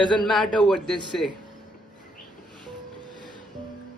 doesn't matter what they say.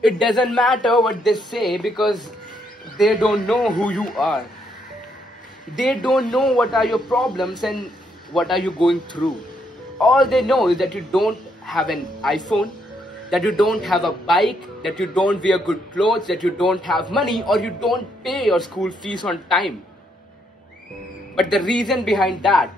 It doesn't matter what they say because they don't know who you are. They don't know what are your problems and what are you going through. All they know is that you don't have an iPhone, that you don't have a bike, that you don't wear good clothes, that you don't have money, or you don't pay your school fees on time. But the reason behind that,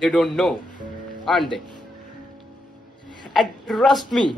they don't know, aren't they? And trust me,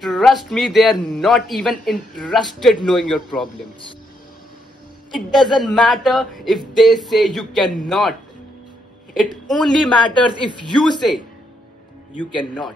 trust me, they are not even interested knowing your problems. It doesn't matter if they say you cannot. It only matters if you say you cannot.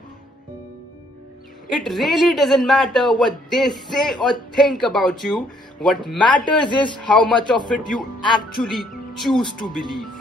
It really doesn't matter what they say or think about you. What matters is how much of it you actually choose to believe.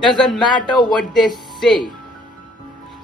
Doesn't matter what they say,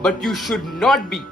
but you should not be.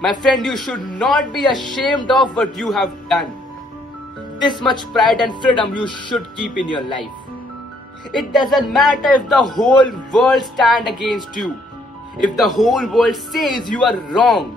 My friend, you should not be ashamed of what you have done. This much pride and freedom you should keep in your life. It doesn't matter if the whole world stand against you. If the whole world says you are wrong.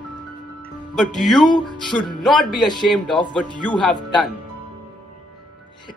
But you should not be ashamed of what you have done.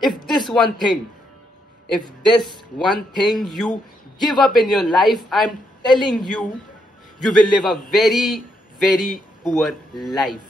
If this one thing, if this one thing you give up in your life, I'm telling you, you will live a very, very poor life.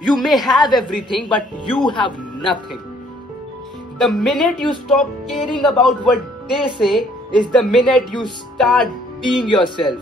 You may have everything, but you have nothing. The minute you stop caring about what they say is the minute you start being yourself.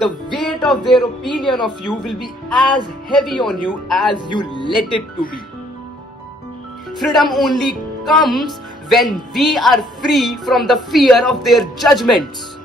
The weight of their opinion of you will be as heavy on you as you let it to be. Freedom only comes when we are free from the fear of their judgments.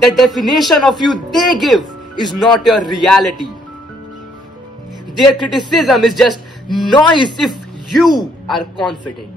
The definition of you they give is not your reality. Their criticism is just noise if you are confident.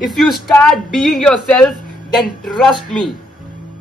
If you start being yourself, then trust me.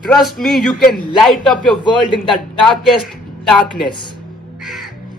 Trust me, you can light up your world in the darkest darkness.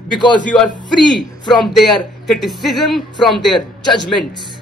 Because you are free from their criticism, from their judgments.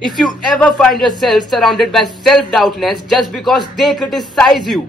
If you ever find yourself surrounded by self-doubtness just because they criticize you,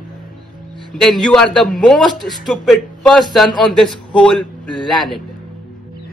then you are the most stupid person on this whole planet.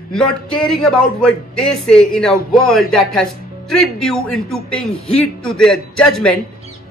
Not caring about what they say in a world that has tricked you into paying heed to their judgment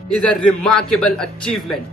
is a remarkable achievement.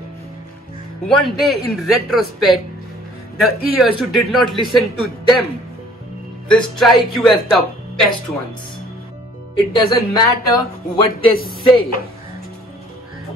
One day in retrospect, the ears who did not listen to them will strike you as the best ones. It doesn't matter what they say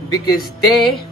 because they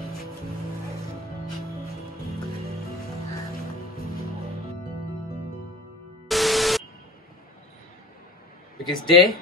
because they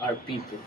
are people.